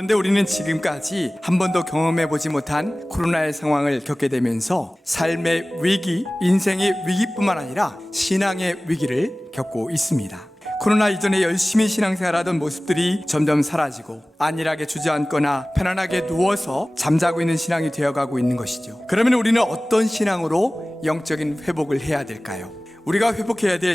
그런데 우리는 지금까지 한 번도 경험해 보지 못한 코로나의 상황을 겪게 되면서 삶의 위기, 인생의 위기뿐만 아니라 신앙의 위기를 겪고 있습니다. 코로나 이전에 열심히 신앙생활하던 모습들이 점점 사라지고 안일하게 주저앉거나 편안하게 누워서 잠자고 있는 신앙이 되어가고 있는 것이죠. 그러면 우리는 어떤 신앙으로 영적인 회복을 해야 될까요? 우리가 회복해야 될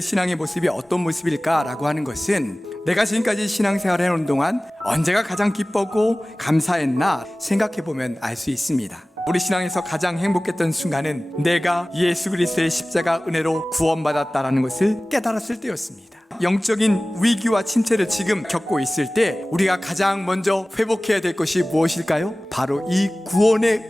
신앙의 모습이 어떤 모습일까라고 하는 것은 내가 지금까지 신앙생활 해온 동안 언제가 가장 기뻤고 감사했나 생각해 보면 알 수 있습니다. 우리 신앙에서 가장 행복했던 순간은 내가 예수 그리스도의 십자가 은혜로 구원받았다라는 것을 깨달았을 때였습니다. 영적인 위기와 침체를 지금 겪고 있을 때 우리가 가장 먼저 회복해야 될 것이 무엇일까요? 바로 이 구원의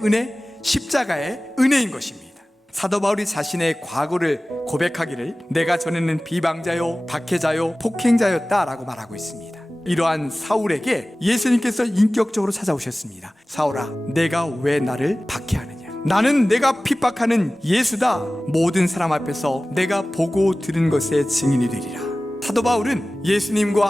은혜, 십자가의 은혜인 것입니다. 사도 바울이 자신의 과거를 고백하기를 내가 전에는 비방자요, 박해자요, 폭행자였다라고 말하고 있습니다. 이러한 사울에게 예수님께서 인격적으로 찾아오셨습니다. 사울아, 내가 왜 나를 박해하느냐? 나는 내가 핍박하는 예수다. 모든 사람 앞에서 내가 보고 들은 것의 증인이 되리라. 사도 바울은 예수님과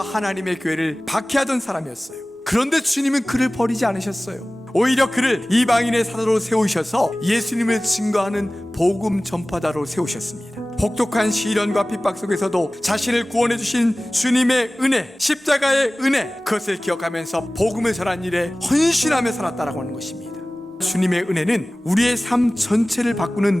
하나님의 교회를 박해하던 사람이었어요. 그런데 주님은 그를 버리지 않으셨어요. 오히려 그를 이방인의 사도로 세우셔서 예수님을 증거하는 복음 전파자로 세우셨습니다. 혹독한 시련과 핍박 속에서도 자신을 구원해 주신 주님의 은혜, 십자가의 은혜, 그것을 기억하면서 복음을 전한 일에 헌신하며 살았다라고 하는 것입니다. 주님의 은혜는 우리의 삶 전체를 바꾸는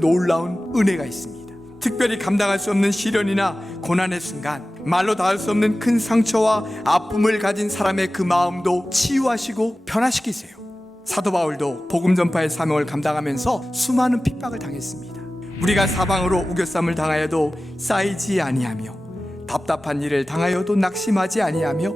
놀라운 은혜가 있습니다. 특별히 감당할 수 없는 시련이나 고난의 순간, 말로 닿을 수 없는 큰 상처와 아픔을 가진 사람의 그 마음도 치유하시고 변화시키세요. 사도 바울도 복음 전파의 사명을 감당하면서 수많은 핍박을 당했습니다. 우리가 사방으로 우겨쌈을 당하여도 쌓이지 아니하며 답답한 일을 당하여도 낙심하지 아니하며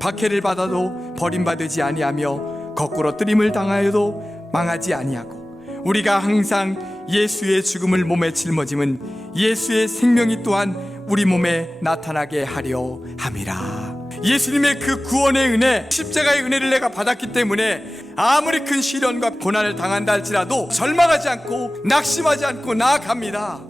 박해를 받아도 버림받지 아니하며 거꾸로 뜨림을 당하여도 망하지 아니하고 우리가 항상 예수의 죽음을 몸에 짊어짐은 예수의 생명이 또한 우리 몸에 나타나게 하려 함이라. 예수님의 그 구원의 은혜, 십자가의 은혜를 내가 받았기 때문에 아무리 큰 시련과 고난을 당한다 할지라도 절망하지 않고 낙심하지 않고 나아갑니다.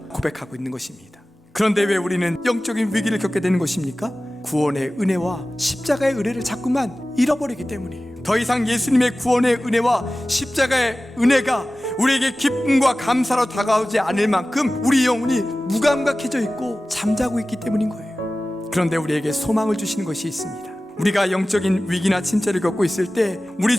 고백하고 있는 것입니다. 그런데 왜 우리는 영적인 위기를 겪게 되는 것입니까? 구원의 은혜와 십자가의 은혜를 자꾸만 잃어버리기 때문이에요. 더 이상 예수님의 구원의 은혜와 십자가의 은혜가 우리에게 기쁨과 감사로 다가오지 않을 만큼 우리 영혼이 무감각해져 있고 잠자고 있기 때문인 거예요. 그런데 우리에게 소망을 주시는 것이 있습니다. 우리가 영적인 위기나 침체를 겪고 있을 때 우리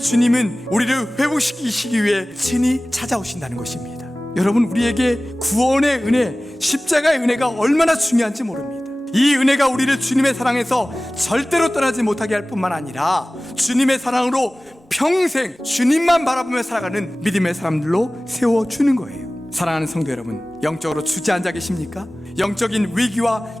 주님은 우리를 회복시키시기 위해 친히 찾아오신다는 것입니다. 여러분 우리에게 구원의 은혜, 십자가의 은혜가 얼마나 중요한지 모릅니다. 이 은혜가 우리를 주님의 사랑에서 절대로 떠나지 못하게 할 뿐만 아니라 주님의 사랑으로 평생 주님만 바라보며 살아가는 믿음의 사람들로 세워 주는 거예요. 사랑하는 성도 여러분, 영적으로 주저앉아 계십니까? 영적인 위기와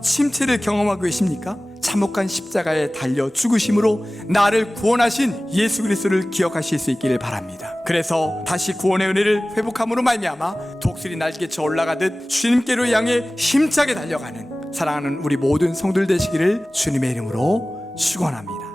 침체를 경험하고 계십니까? 참혹한 십자가에 달려 죽으심으로 나를 구원하신 예수 그리스도를 기억하실 수 있기를 바랍니다. 그래서 다시 구원의 은혜를 회복함으로 말미암아 독수리 날개쳐 올라가듯 주님께로 향해 힘차게 달려가는 사랑하는 우리 모든 성들 되시기를 주님의 이름으로 축원합니다.